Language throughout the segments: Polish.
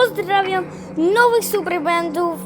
pozdrawiam nowych superbandów.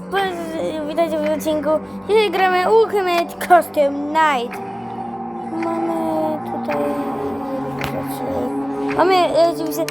Witajcie w odcinku. Dzisiaj gramy Ultimate Costume Night. Mamy tutaj rzeczy. Mamy e, oczywiście,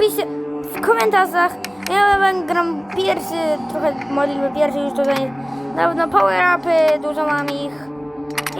piszcie w komentarzach. Ja gram pierwszy, trochę modliwy pierwszy już tutaj. Dawno power upy, dużo mam ich.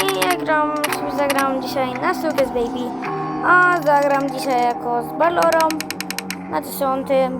I ja gram, zagram dzisiaj na Super Baby. A zagram dzisiaj jako z Balorą na dziesiątym.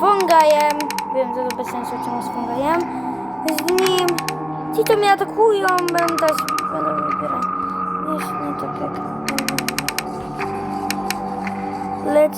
Fungajem. Wiem, że to bez sensu czemu z Fungajem. Z nim. Ci to mnie atakują, będę też będę wybierać. Jeśli nie tak. Lecz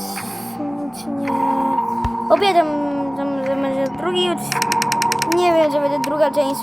nie. Obiadam, że będzie drugi. Nie wiem, że będzie druga część.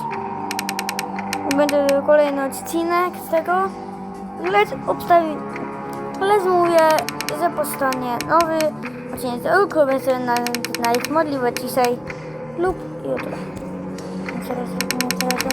Będzie kolejny odcinek z tego. Lecz obstawi. Lecz mówię, że powstanie nowy odcinek z Ełku, będzie na, na ich możliwe dzisiaj lub jutro. Teraz teraz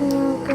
mogę.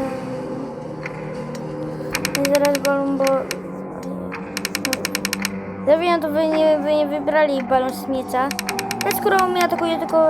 I zaraz balon, bo... Wiem, to wy nie, wy nie wybrali balon śmiecia. Ale skoro mnie atakuje tylko...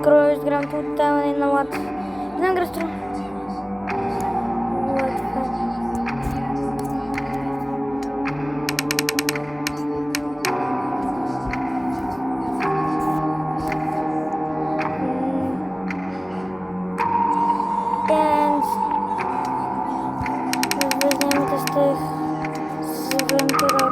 Skoro już gram tutaj na łatwo. Znam grać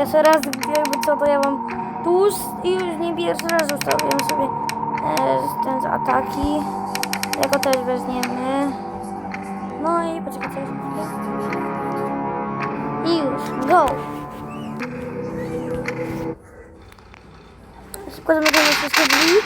Pierwszy raz jakby co to ja mam tłus i już nie pierwszy raz ustawiam sobie e, ten z ataki. Tego też weźmiemy. No i poczekajcie. I już, go! Szybko zamykamy wszystkie drzwi.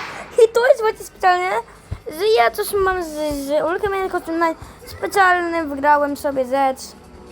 I to jest właśnie specjalnie, że ja coś mam z, z Ultimate Costume specjalny, wygrałem sobie rzecz.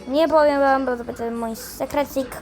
Nie powiem wam, bo to będzie mój sekrecik.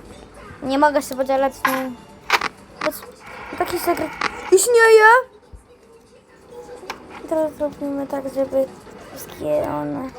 Nie mogę się podzielać z nim. Taki sekret istnieje. I Teraz zrobimy tak, żeby wszystkie one...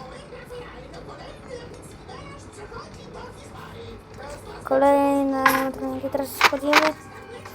Kolejne trągi. Teraz schodzimy.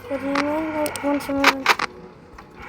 Schodzimy. No, włączymy.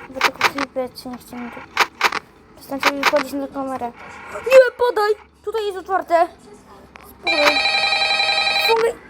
Bo tylko klipy, czy nie chcemy tu. Przestańcie wchodzić na kamerę. Nie, podaj! Tutaj jest otwarte. Podaj. Podaj.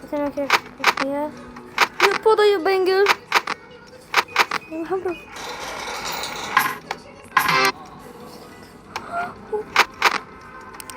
Potem jak jak kupię... Nie, podaj węgiel. Dobra.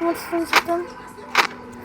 Mocno się tam.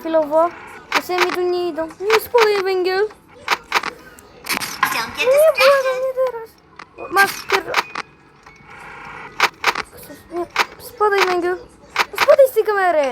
Chwilowo. Jeszcze mi tu nie idą. Nie spoję węgiel. Don't get Nie, błagam, distracted. nie spadaj węgiel. Spadaj z tej kamery.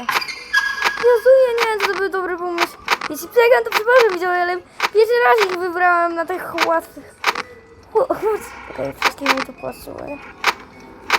Jezu, ja nie wiem, czy to był dobry pomysł. Jeśli przegram, to przepraszam, widzowie, ale pierwszy raz ich wybrałem na tych łatwych. Okej, wszystkie mi tu pasuje.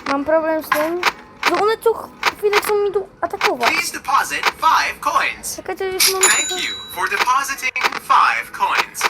Mam problem z tym, że one co chwilę chcą mi tu atakować. Please deposit five coins. Czekajcie, już mam Thank you for depositing five coins.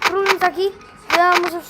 problem taki, że ja muszę.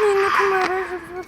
No i na kamerę, żeby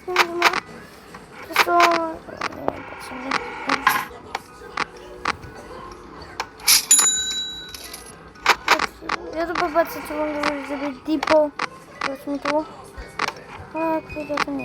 to... Potrzebnie. Ja tu popatrzę, czy mogę zrobić dipo. Zobaczmy tu. A, kurde, to nie.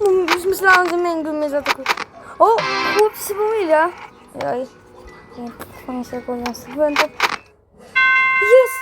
No, Już myślałam, że Męgu mnie zaatakuje. O, chłopcy się pomyli. Jaj. Nie, powiem z błędu. Jest!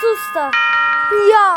Susta! Ja!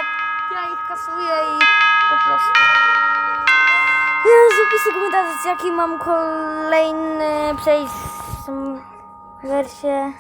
Ja ich kasuję i po prostu. Jezu, piszę komentarze, jaki mam kolejny przejść wersję.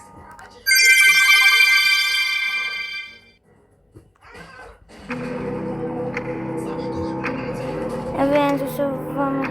Ja wiem, że wam...